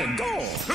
and go! two,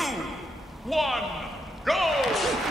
one, go!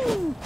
What?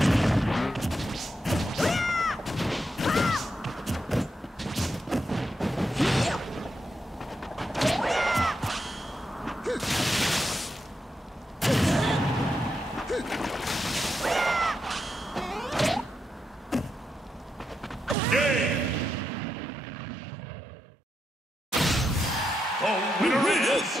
The winner is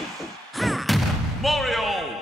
Mario